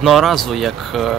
Одного разу, як е,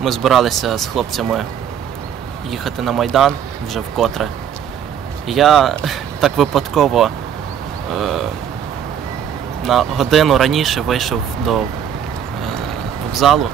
ми збиралися з хлопцями їхати на Майдан вже вкотре, я так випадково е, на годину раніше вийшов до е, вокзалу.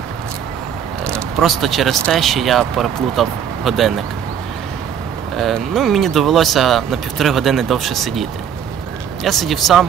Просто через те, що я переплутав годинник. Ну, мені довелося на півтори години довше сидіти. Я сидів сам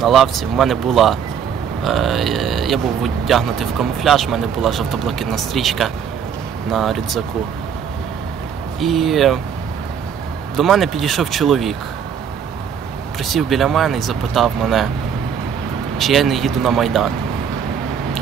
на лавці, в мене була. Е, Я був одягнутий в камуфляж, в мене була жовто-блакитна стрічка на рюкзаку. І до мене підійшов чоловік. Присів біля мене і запитав мене, чи я не їду на Майдан.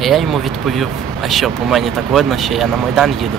І я йому відповів, а що, по мені так видно, що я на Майдан їду.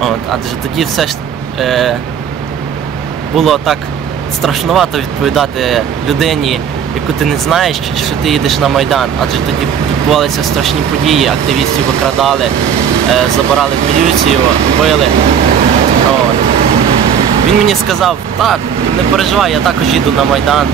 От, адже тоді все ж е, було так страшнувато відповідати людині, яку ти не знаєш, чи- що ти їдеш на Майдан. Адже тоді відбувалися страшні події, активістів викрадали, е, забирали в міліцію, били. От. Він мені сказав, так, не переживай, я також їду на Майдан.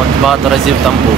От, багато разів там був.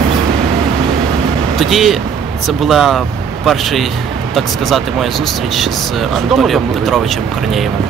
Тоді це була перший, так сказати, моя зустріч з Анатолієм Петровичем Корнєєвим.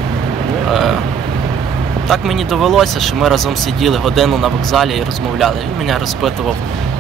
Так мені довелося, що ми разом сиділи годину на вокзалі і розмовляли. Він мене розпитував,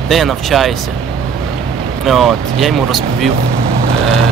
де я навчаюся. От, я йому розповів. Е,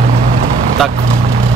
так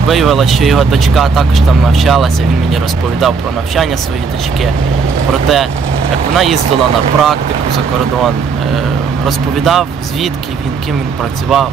виявилося, що його дочка також там навчалася. Він мені розповідав про навчання своєї дочки, про те, як вона їздила на практику за кордон, е, розповідав, звідки він, ким він працював.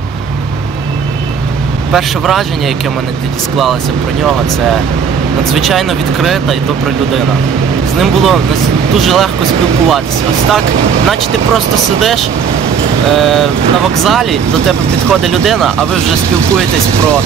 Перше враження, яке в мене тоді склалося про нього, це надзвичайно відкрита і добра людина. З ним було дуже легко спілкуватися. Ось так, наче ти просто сидиш е, на вокзалі, до тебе підходить людина, а ви вже спілкуєтесь про.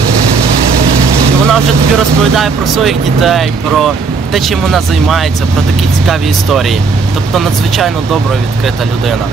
Вона вже тобі розповідає про своїх дітей, про те, чим вона займається, про такі цікаві історії. Тобто надзвичайно добра, відкрита людина.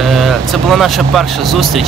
Е, Це була наша перша зустріч.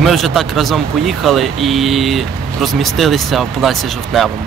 Ми вже так разом поїхали і розмістилися в палаці Жовтневому.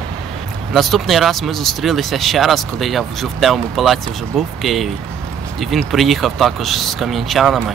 Наступний раз ми зустрілися ще раз, коли я в Жовтневому палаці вже був в Києві. І він приїхав також з кам'янчанами.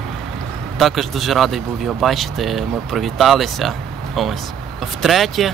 Також дуже радий був його бачити. Ми привіталися. Ось. Втретє,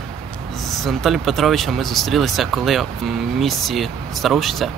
з Анатолієм Петровичем ми зустрілися, коли в місті Старушця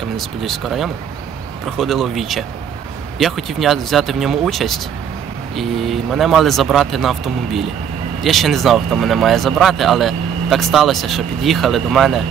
Кам'янець-Подільського району проходило віче. Я хотів взяти в ньому участь, і мене мали забрати на автомобілі. Я ще не знав, хто мене має забрати, але так сталося, що під'їхали до мене,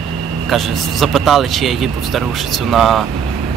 каже, запитали, чи я їду в Старушицю на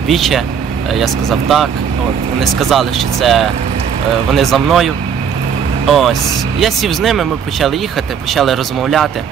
віче. Е, Я сказав так. От, вони сказали, що це е, вони за мною. Ось. Я сів з ними, ми почали їхати, почали розмовляти.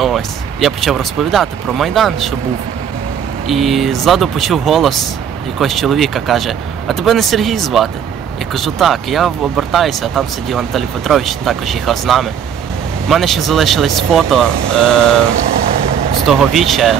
Ось. Я почав розповідати про Майдан, що був. І ззаду почув голос якогось чоловіка, каже, а тебе не Сергій звати? Я кажу, так, я обертаюся, а там сидів Анатолій Петрович, також їхав з нами. У мене ще залишились фото е- з того віча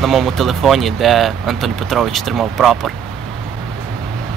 на моєму телефоні, де Анатолій Петрович тримав прапор.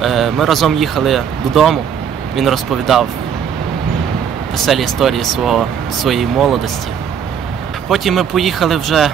Е, Ми разом їхали додому, він розповідав веселі історії свого, своєї молодості. Потім ми поїхали вже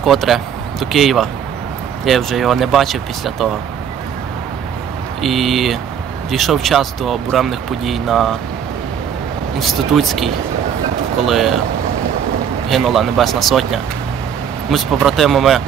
вкотре до Києва. Я вже його не бачив після того. І дійшов час до буремних подій на Інститутській, коли гинула Небесна Сотня. Ми з побратимами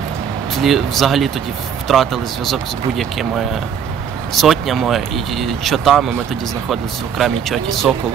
взагалі тоді втратили зв'язок з будь-якими сотнями і чотами. Ми тоді знаходилися в окремій чоті Соколу.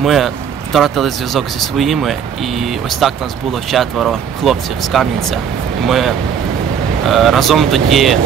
Ми втратили зв'язок зі своїми, і ось так нас було четверо хлопців з Кам'янця. Ми е, разом тоді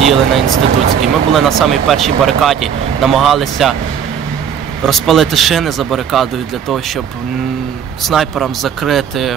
діяли на інститутській. Ми були на самій першій барикаді, намагалися розпалити шини за барикадою для того, щоб снайперам закрити,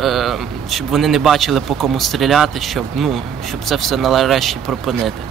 е, щоб вони не бачили по кому стріляти, щоб, ну, щоб це все нарешті припинити.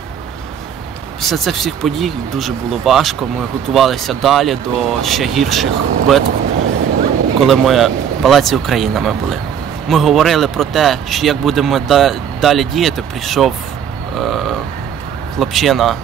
Після цих всіх подій дуже було важко. Ми готувалися далі до ще гірших битв, коли ми в Палаці Україна ми були. Ми говорили про те, що як будемо далі діяти, прийшов е, хлопчина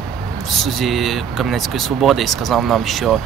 зі Кам'янецької свободи і сказав нам, що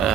е,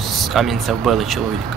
з Кам'янця вбили чоловіка.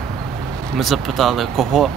Ми запитали, кого.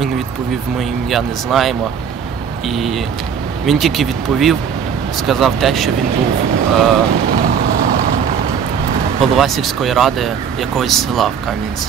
Він відповів, ми ім'я не знаємо. І він тільки відповів, сказав те, що він був е, голова сільської ради якогось села в Кам'янці.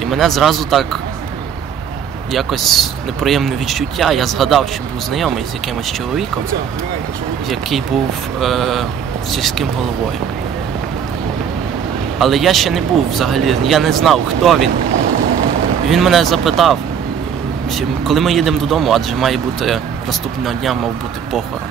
І мене зразу так якось неприємне відчуття. Я згадав, що був знайомий з якимось чоловіком, який був е, сільським головою. Але я ще не був взагалі, я не знав, хто він. Він мене запитав, коли ми їдемо додому, адже має бути наступного дня мав бути похорон.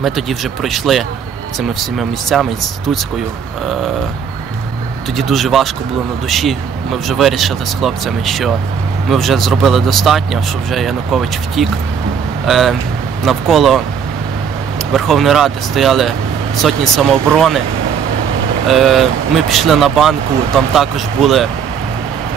Ми тоді вже пройшли цими всіма місцями інститутською. Е, тоді дуже важко було на душі. Ми вже вирішили з хлопцями, що ми вже зробили достатньо, що вже Янукович втік. Е, навколо Верховної Ради стояли сотні самооборони. Е, ми пішли на банку, там також були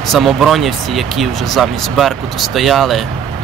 самооборонівці, які вже замість Беркуту стояли.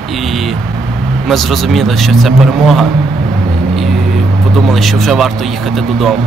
І ми зрозуміли, що це перемога. І подумали, що вже варто їхати додому.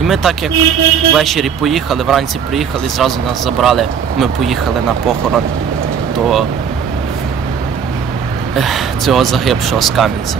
І ми так як ввечері поїхали, вранці приїхали, і зразу нас забрали. Ми поїхали на похорон до цього загибшого з Кам'янця.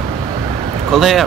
Коли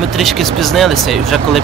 ми трішки спізнилися, і вже коли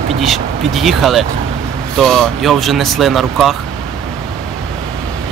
під'їхали, то його вже несли на руках.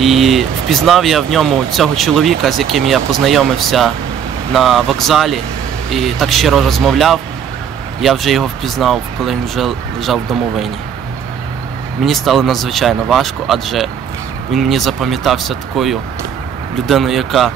І впізнав я в ньому цього чоловіка, з яким я познайомився на вокзалі і так щиро розмовляв. Я вже його впізнав, коли він вже лежав в домовині. Мені стало надзвичайно важко, адже він мені запам'ятався такою людиною, яка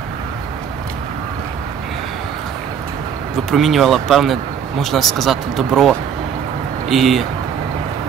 випромінювала певне, можна сказати, добро. І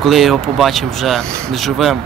коли я його побачив вже неживим,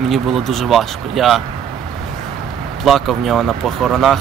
мені було дуже важко. Я плакав в нього на похоронах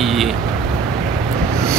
і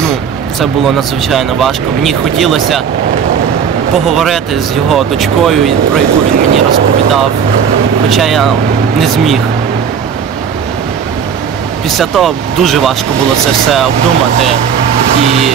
ну, це було надзвичайно важко. Мені хотілося поговорити з його дочкою, про яку він мені розповідав, хоча я не зміг. Після того дуже важко було це все обдумати і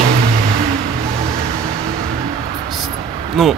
ну,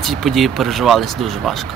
ці події переживались дуже важко.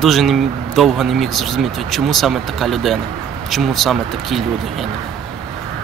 Дуже не, довго не міг зрозуміти, чому саме така людина, чому саме такі люди гинули.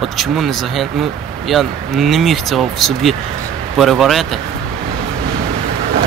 От чому не загинув? Ну, я не міг цього в собі переварити.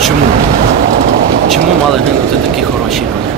Чому? Чому мали гинути такі хороші люди?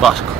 Важко.